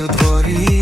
у дворі.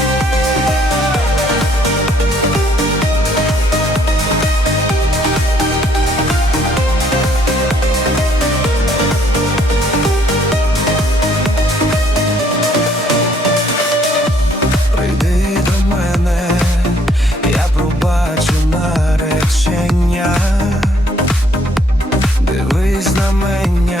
знамення,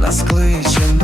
нас кличе